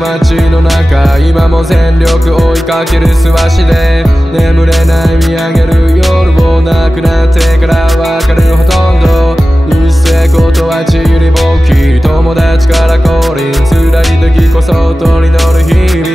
街の中今も全力追いかける素足で眠れない見上げる夜をなくなってからわかるほとんど。一世ことはちゆりぼき友達から降臨。辛い時こそ取り乗る日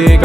々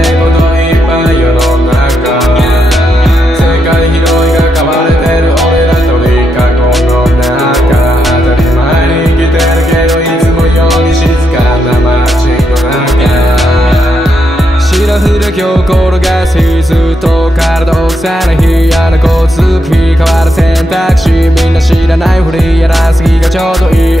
シラフで今日転がすずっと体をさら嫌な交通費変わる選択肢みんな知らないふりやらすぎがちょうどいい、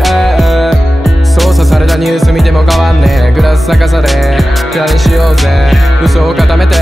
操作されたニュース見ても変わんねえ。グラス逆さで 暗にしようぜ。嘘を固めて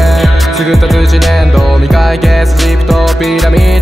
作った通知粘土。未解決ジプトピラミッド、